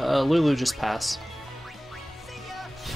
Uh, Lulu, just pass.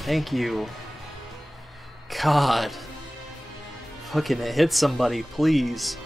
Thank you. God. Fucking hit somebody, please.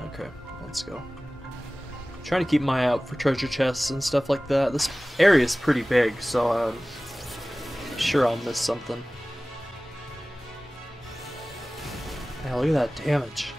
Okay, let's go. I'm trying to keep my eye out for treasure chests and stuff like that. This area is pretty big, so um, I'm sure I'll miss something. Yeah, look at that damage.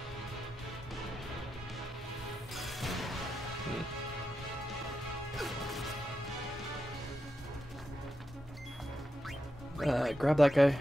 Uh, grab that guy.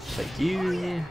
Thank you.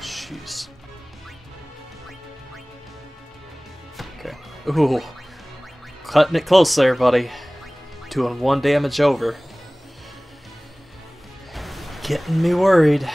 Jeez. Okay. Ooh. Cutting it close there, buddy. Doing one damage over. Getting me worried.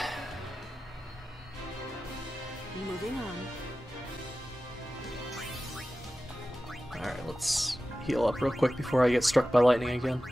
Moving on. Alright, let's heal up real quick before I get struck by lightning again.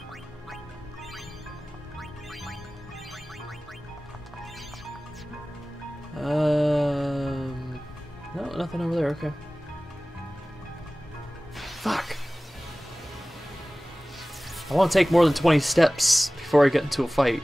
Want to take more than 20 steps before I get into a fight.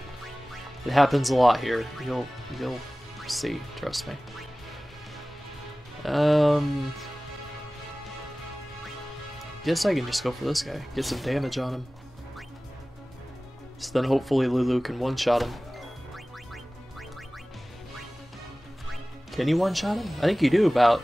It happens a lot here. You'll you'll see. Trust me. Um. Guess I can just go for this guy. Get some damage on him. So then hopefully Lulu can one-shot him. Can you one-shot him? I think you do about...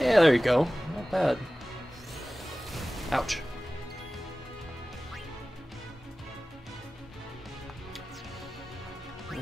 Yeah, there you go. Not bad. Ouch.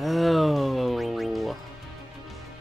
Oh.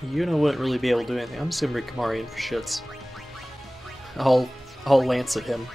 Yuna wouldn't really be able to do anything. I'm just gonna bring Kimahri in for shits. I'll I'll lance at him.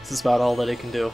This is about all that it can do.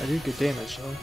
I do good damage though.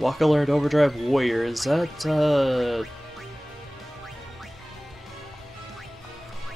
Wakka learned Overdrive Warrior. Is that uh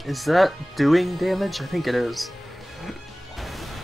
Is that doing damage? I think it is.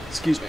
Excuse me.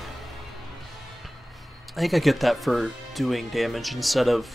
I think I get that for doing damage instead of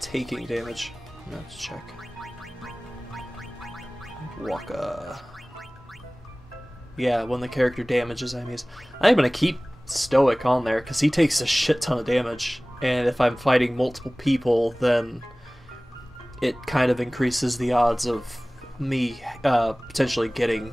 taking damage. Let's check. Wakka. Yeah, when the character damages enemies. I'm gonna keep Stoic on there because he takes a shit ton of damage, and if I'm fighting multiple people, then it kind of increases the odds of me uh, potentially getting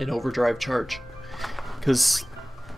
an overdrive charge. Because,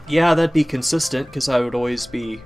yeah, that'd be consistent because I would always be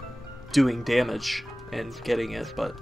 doing damage and getting it, but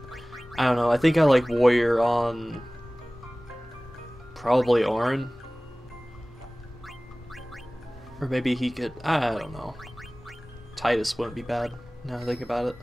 I don't know. I think I like Warrior on probably Auron. Or maybe he could, I don't know. Tidus wouldn't be bad, now I think about it.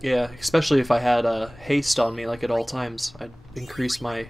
Yeah, especially if I had uh, haste on me like at all times, I'd increase my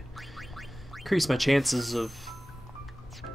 increase my chances of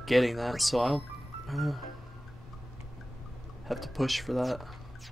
getting that. So I'll uh, have to push for that.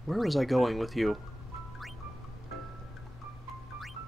Where was I going with you?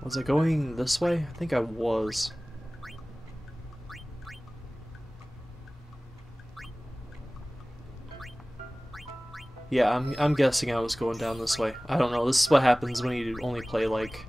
Was I going this way? I think I was. Yeah, I'm, I'm guessing I was going down this way. I don't know, this is what happens when you only play like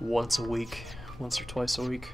once a week, once or twice a week.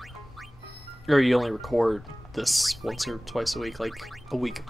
Or you only record this once or twice a week, like a week.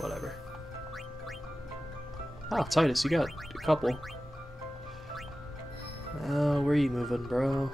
Whatever. Ah, Tidus, you got a couple. Uh, where are you moving, bro?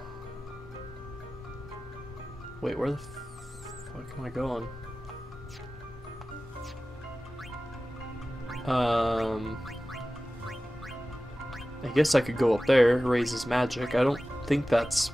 Wait, where the fuck am I going? Um, I guess I could go up there, raise his magic. I don't think that's...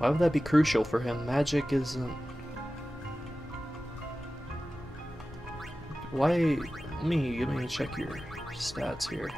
Why would that be crucial for him? Magic isn't... Why... Me, let me check your stats here.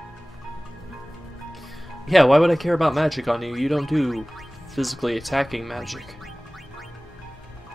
Yeah, why would I care about magic on you? You don't do physically attacking magic.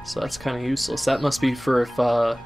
So that's kind of useless. That must be for if, uh,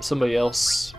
somebody else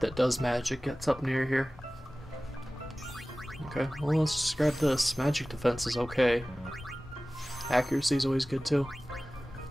that does magic gets up near here. Okay, well let's just grab this. Magic defense is okay. Accuracy is always good too.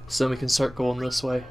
So then we can start going this way.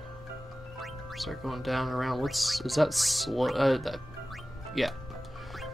Start going down and around. What's is that slow? Uh, that, yeah.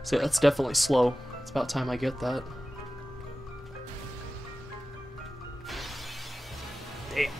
So that's definitely slow. It's about time I get that. Damn.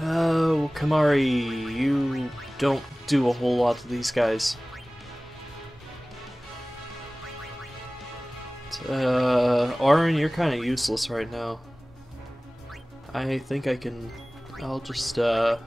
Oh, Kimahri, you don't do a whole lot to these guys. Uh, Auron, you're kind of useless right now. I think I can... I'll just, uh,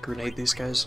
grenade these guys.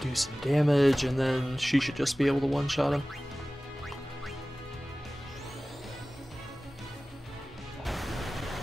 Do some damage, and then she should just be able to one-shot him.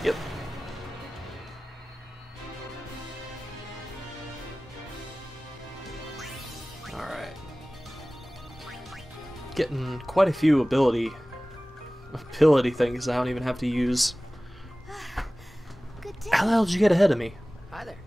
Yep. Getting quite a few ability ability things I don't even have to use. Good day. How the hell did you get ahead of me? Hi there.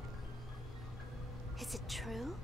Is it true?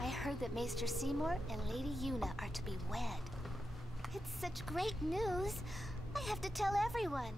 I heard that Maester Seymour and Lady Yuna are to be wed. It's such great news. I have to tell everyone.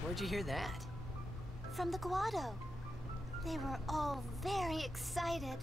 Where'd you hear that? From the Guado. They were all very excited.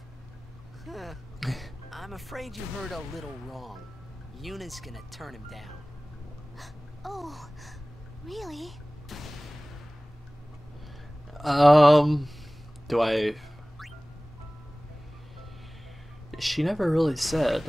Huh. I'm afraid you heard a little wrong. Yuna's gonna turn him down. Oh, really? Um, do I... She never really said.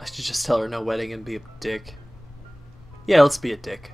I should just tell her no wedding and be a dick. Yeah, let's be a dick.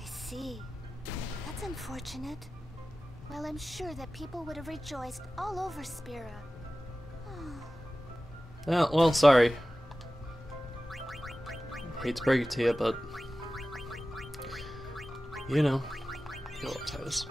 I see. That's unfortunate. Well, I'm sure that people would have rejoiced all over Spira. Oh, well, sorry. Hate to break it to you, but... You know. You love Tidus.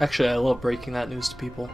Actually, I love breaking that news to people.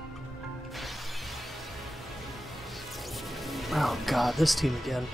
Oh god, this team again.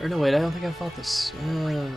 Or no, wait, I don't think I fought this. Uh,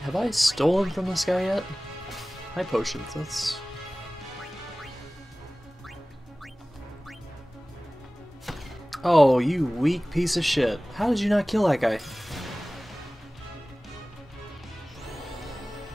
have I stolen from this guy yet? High potions, that's... Oh, you weak piece of shit. How did you not kill that guy?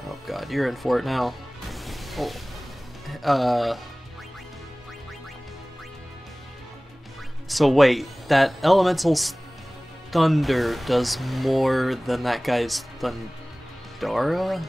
Oh god, you're in for it now. Oh. Uh... So wait, that Elemental's Thunder does more than that guy's Thundara?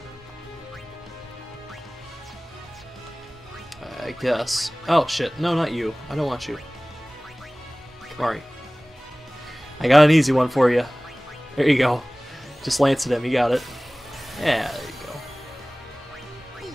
I guess. Oh shit, no not you. I don't want you. Kimahri. I got an easy one for you. There you go. Just lance at him, you got it. Yeah, there you go.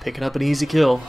Picking up an easy kill.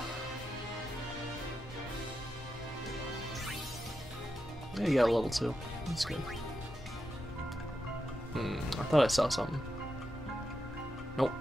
Yeah, you got a level 2. That's good. Hmm, I thought I saw something. Nope.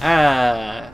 Ah!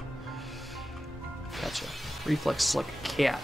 Gotcha. Reflex is like a cat.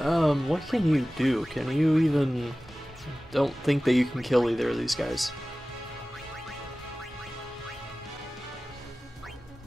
Um, what can you do? Can you even... Don't think that you can kill either of these guys.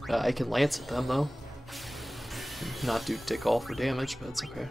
Uh, I can lance at them, though. Not do dick all for damage, but it's okay.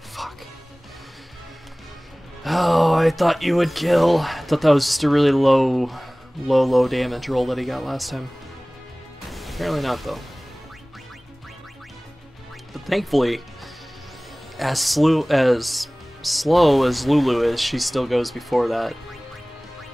Fuck. Oh, I thought you would kill. I thought that was just a really low, low, low damage roll that he got last time. Apparently not, though. But thankfully, as slow as slow as Lulu is, she still goes before that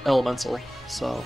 elemental. So.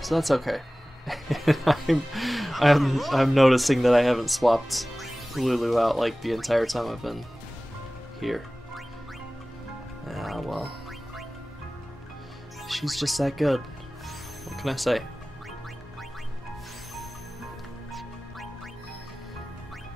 So that's okay. I'm, I'm, I'm noticing that I haven't swapped Lulu out like the entire time I've been here. Ah, well. She's just that good. What can I say?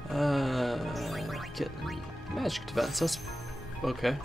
Uh, get magic defense. That's okay.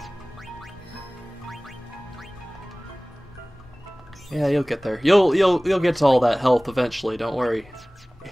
Yeah, you'll get there. You'll you'll you'll get to all that health eventually. Don't worry.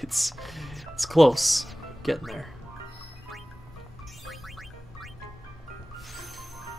It's it's close. Getting there.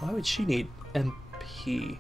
Why would she need MP? Do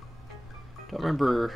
Don't remember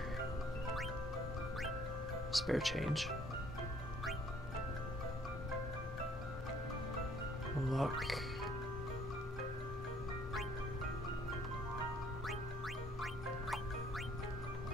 spare change. Luck.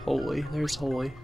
Holy, there's holy.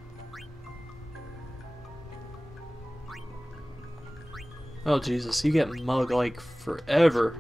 Oh Jesus, you get mug like forever.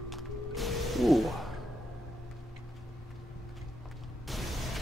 Ooh.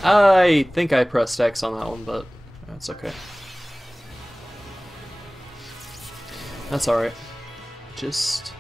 I think I pressed X on that one, but that's okay. That's alright. Just...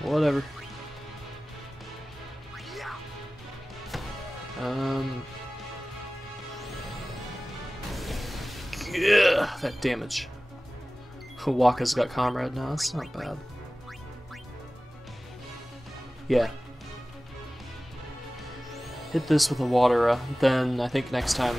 Whatever. Um... Yeah, that damage. Wakka's got Comrade now, that's not bad. Yeah. Hit this with a water, uh, then I think next time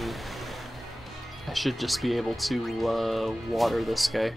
I should just be able to uh, water this guy.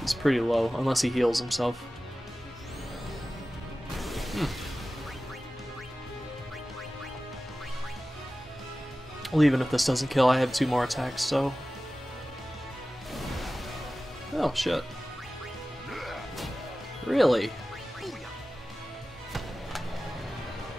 He's pretty low, unless he heals himself. Hmm. Well, even if this doesn't kill, I have two more attacks, so... Oh, shit. Really?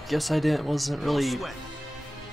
Guess I didn't, wasn't really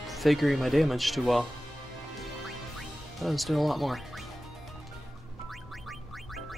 figuring my damage too well. I was doing a lot more.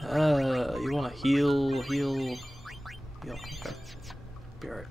Uh, you want to heal, heal, heal. Okay, be alright.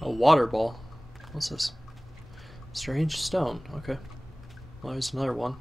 A water ball. What's this? Strange stone. Okay. Well, there's another one.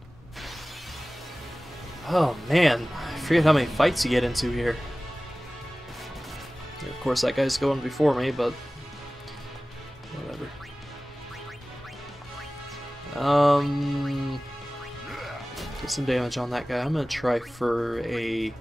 Oh man, I forget how many fights you get into here. Of course, that guy's going before me, but whatever. Um, get some damage on that guy. I'm gonna try for a.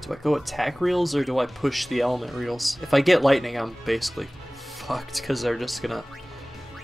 Do I go attack reels or do I push the element reels? If I get lightning, I'm basically fucked because they're just gonna.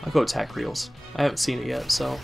I'll go attack reels. I haven't seen it yet, so.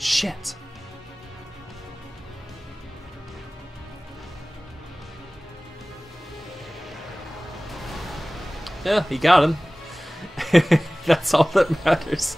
Shit. Yeah, he got him. That's all that matters.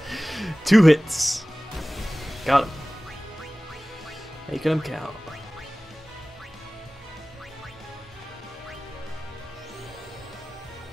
Two hits. Got him. Making him count.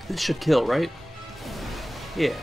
This should kill, right? Yeah.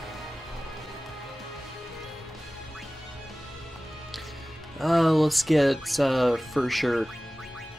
Uh, let's get, uh, for sure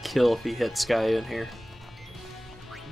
kill if he hits guy in here.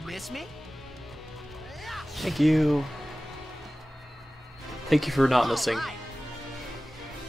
Miss me? Thank you. Thank you for not missing.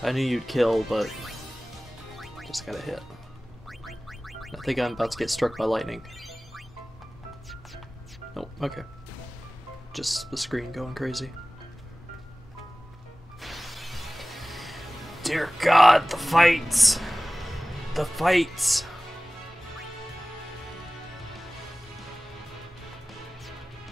I knew you'd kill, but just got a hit. I think I'm about to get struck by lightning. Nope, okay. Just the screen going crazy. Dear God, the fights! The fights!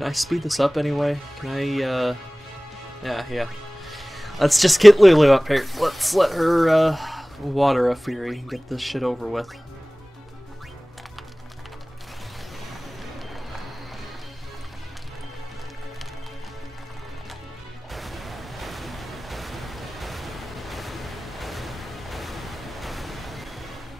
Can I speed this up anyway? Can I, uh... Yeah, yeah. Let's just get Lulu up here. Let's let her, uh, water a Fury and get this shit over with.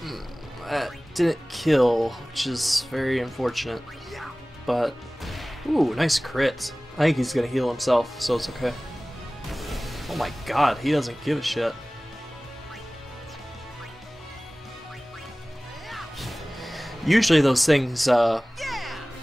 Hmm, That didn't kill, which is very unfortunate. But, ooh, nice crit. I think he's gonna heal himself, so it's okay. Oh my god, he doesn't give a shit. Usually those things, uh,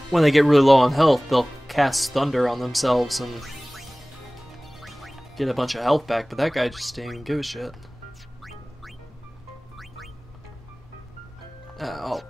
when they get really low on health, they'll cast Thunder on themselves and get a bunch of health back, but that guy just didn't give a shit. Uh, I'll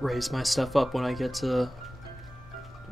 raise my stuff up when I get to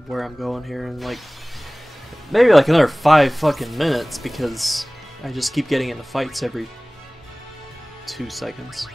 where I'm going here in like maybe like another five fucking minutes because I just keep getting into fights every two seconds.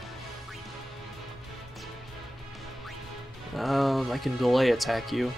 Um, I can delay attack you.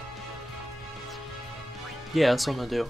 Yeah, that's what I'm gonna do.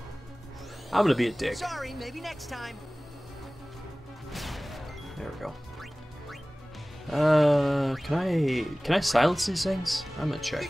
I'm gonna be a dick. Sorry, maybe next time. There we go. Uh, can I can I silence these things? I'm gonna check.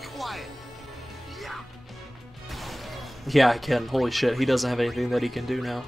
Yeah. Yeah, I can. Holy shit, he doesn't have anything that he can do now.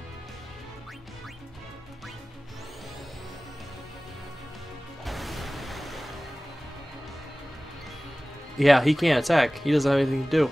Yeah, he can't attack. He doesn't have anything to do.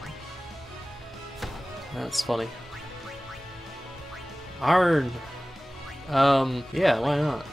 That's funny. Auron. Um, yeah, why not?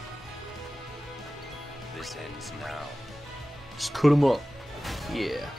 This ends now. Just cut him up. Yeah.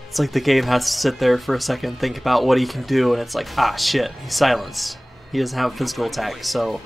it's like the game has to sit there for a second think about what he can do, and it's like, ah, shit, he's silenced. He doesn't have a physical attack, so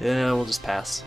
yeah, we'll just pass.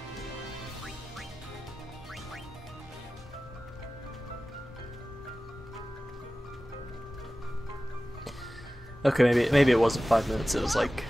Okay, maybe maybe it wasn't five minutes. It was like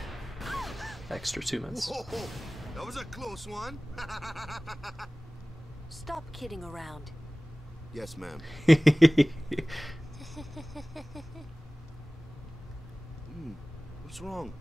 extra two minutes. Whoa, that was a close one. Stop kidding around. Yes, ma'am. Hmm. What's wrong?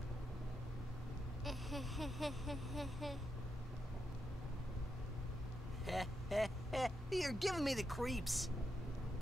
You're giving me the creeps.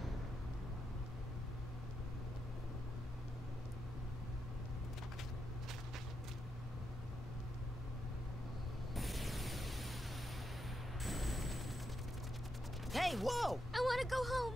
Hey, whoa! I want to go home.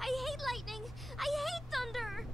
I hate lightning. I hate thunder.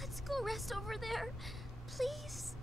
Let's go rest over there. Please.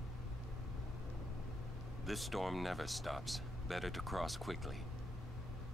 This storm never stops. Better to cross quickly.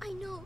I know,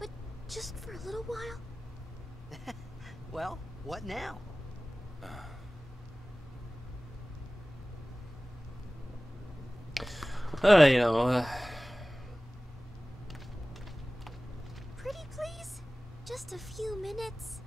but just for a little while. Well, what now? Uh, you know, uh, Pretty please? Just a few minutes.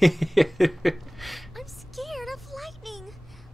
I'm scared of lightning.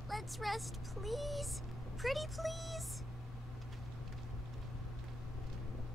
Let's rest, please. Pretty please.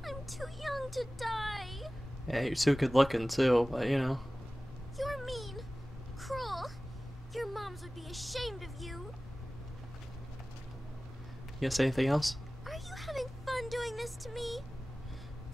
I'm too young to die. yeah, you're too good looking too, but you know. You're mean, cruel. Your moms would be ashamed of you. You say anything else? Are you having fun doing this to me?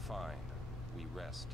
Fine. We rest.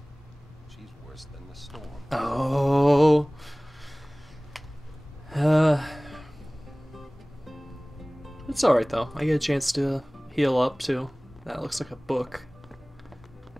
She's worse than the storm. Oh. Uh. It's alright though. I get a chance to heal up too. That looks like a book.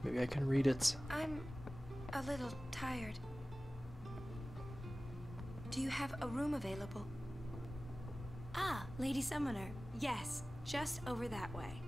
Maybe I can read it. I'm a little tired. Do you have a room available? Ah, Lady Summoner. Yes, just over that way.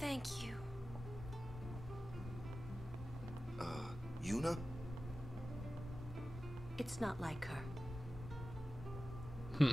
Thank you. Uh, Yuna? It's not like her. Hmm.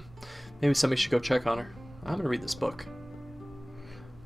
Maybe somebody should go check on her. I'm gonna read this book.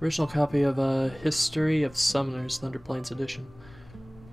Original copy of uh, History of Summoners, Thunderplains edition.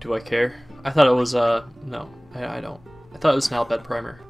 Do I care? I thought it was, uh, no, I, I don't. I thought it was an Al Bhed primer.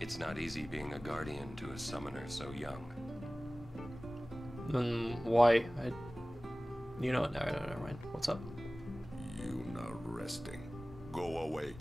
It's not easy being a guardian to a summoner so young. Then why? I, you know what? No, no, never mind. What's up? Yuna resting. Go away.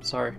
Sorry.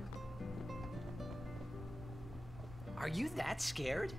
Are you that scared?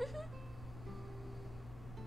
Mm-hmm.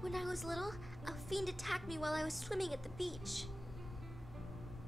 When I was little, a fiend attacked me while I was swimming at the beach.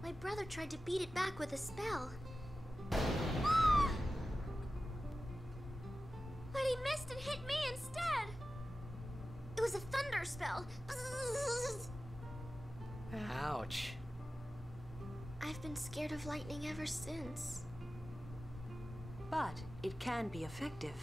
My brother tried to beat it back with a spell. But he missed and hit me instead. It was a thunder spell. Ouch. I've been scared of lightning ever since. But it can be effective.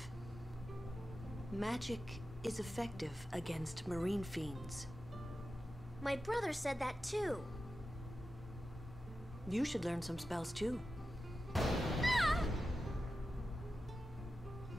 Magic is effective against marine fiends. My brother said that too. You should learn some spells too.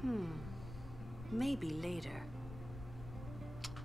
Hmm. Maybe later.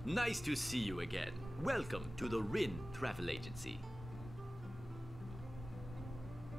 Nice to see you again. Welcome to the Rin Travel Agency.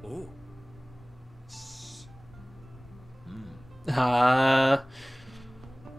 Oh, Ah,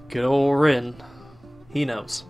good old Rin. He knows.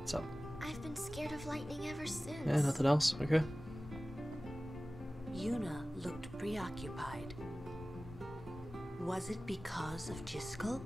What's up? I've been scared of lightning ever since. Yeah, nothing else? Okay. Yuna looked preoccupied. Was it because of Jyscal?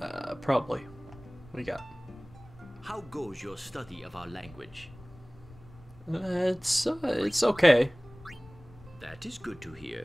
Uh, probably. What do you got? How goes your study of our language? Uh, it's uh, it's okay. That is good to hear.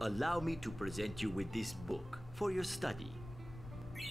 Allow me to present you with this book for your study.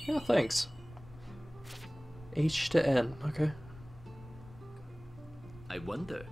Yeah, thanks. H to N. Okay. I wonder.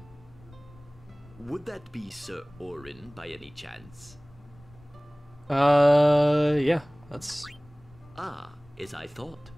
Would that be Sir Auron by any chance? Uh, yeah. That's Ah, as I thought.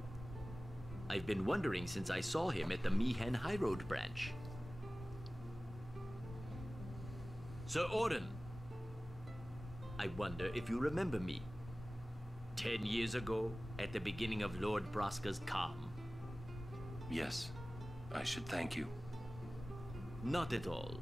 I've been wondering since I saw him at the Mi'ihen Highroad branch. Sir Auron! I wonder if you remember me. Ten years ago, at the beginning of Lord Braska's calm. Yes, I should thank you. Not at all.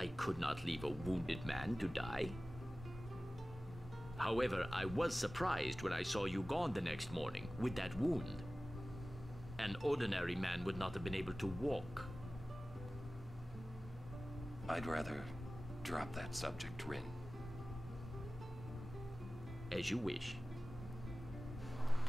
I could not leave a wounded man to die. However, I was surprised when I saw you gone the next morning with that wound. An ordinary man would not have been able to walk. I'd rather drop that subject, Rin. As you wish.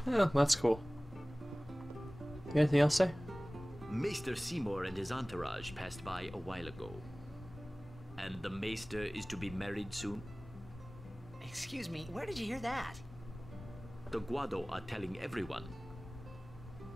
Oh, that's cool. You anything else to say? Maester Seymour and his entourage passed by a while ago. And the Maester is to be married soon? Excuse me, where did you hear that? The Guado are telling everyone.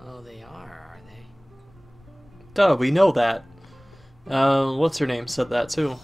Oh, they are, are they? Duh, we know that. Uh, what's her name said that too?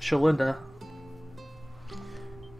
Shelinda.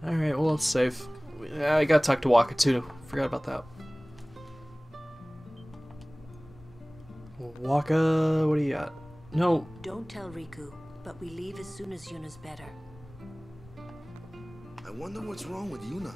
Alright, well, let's save. I gotta talk to Wakka too. Forgot about that. Wakka, what do you got? No, Don't tell Rikku, but we leave as soon as Yuna's better. I wonder what's wrong with Yuna.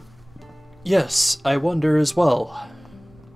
Yes, I wonder as well.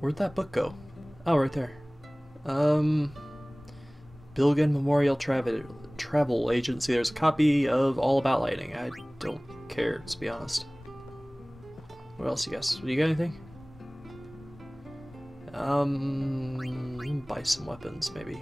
Where'd that book go? Oh, right there. Um, Bilgan Memorial Travel Travel Agency. There's a copy of All About Lightning. I don't care, to be honest. What else you guys? Do you got anything? Um, buy some weapons, maybe.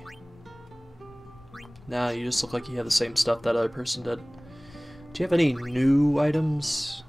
Nah, you just look like you have the same stuff that other person did. Do you have any new items?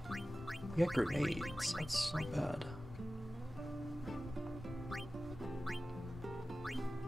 You got grenades. That's not bad.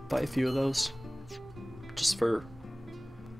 Buy a few of those. Just for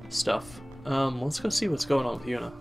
stuff. Um, let's go see what's going on with Yuna.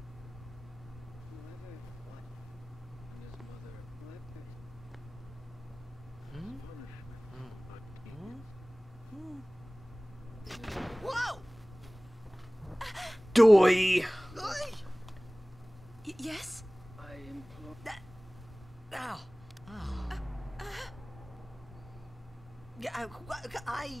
I.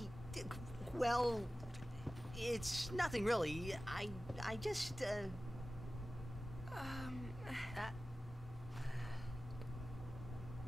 Well. It's nothing really. I. I just. Uh, Um, uh,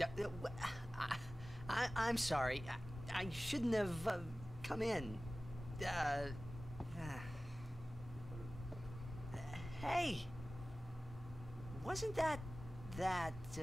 uh, I, I, I'm sorry. I, I shouldn't have uh, come in. Uh, hey! Wasn't that. that. Uh,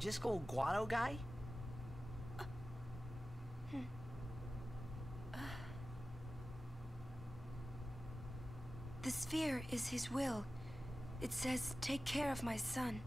Jyscal Guado guy? The sphere is his will. It says, take care of my son.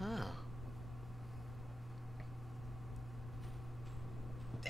Huh.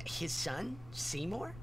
His son, Seymour?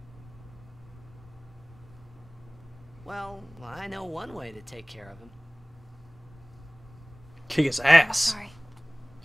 Well, I know one way to take care of him. Kick his ass! Sorry.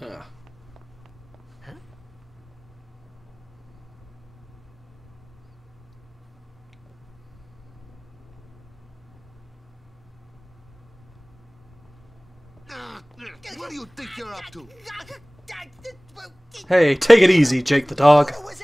Ugh. Huh? What do you think you're up to? Hey, take it easy, Jake the dog. was.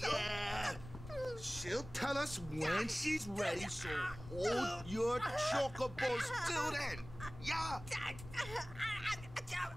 Yeah. She'll tell us when she's ready, so hold your chocobos till then. Yeah.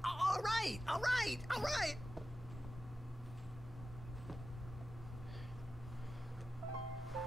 All right, all right, all right.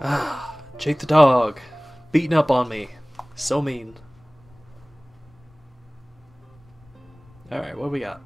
Ah, Jake the dog. Beating up on me. So mean. Alright, what we got?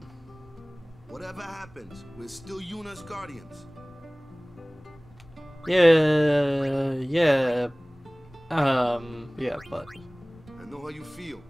Whatever happens, we're still Yuna's guardians. Yeah, yeah. Um, yeah, but. I know how you feel.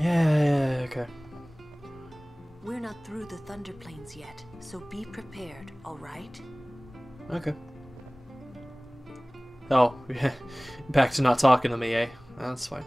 Yeah, okay. We're not through the Thunder Plains yet, so be prepared, alright? Okay. Oh, yeah. Back to not talking to me, eh? That's fine.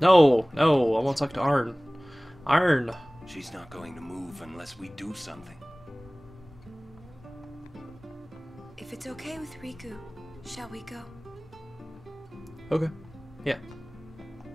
No, no, I want to talk to Auron. Auron. She's not going to move unless we do something. If it's okay with Rikku, shall we go? Okay. Yeah.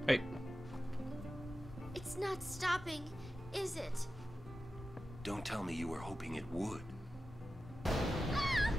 Hey. It's not stopping, is it? Don't tell me you were hoping it would. Ah!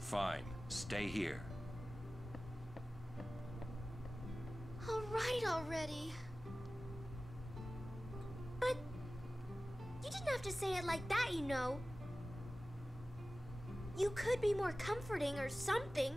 Fine. Stay here. All right already. But you didn't have to say it like that, you know. You could be more comforting or something.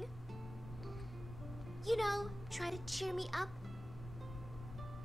You know, try to cheer me up.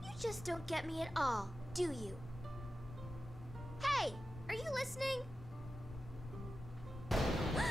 You just don't get me at all, do you? Hey, are you listening?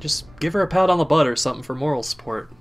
Just give her a pat on the butt or something for moral support.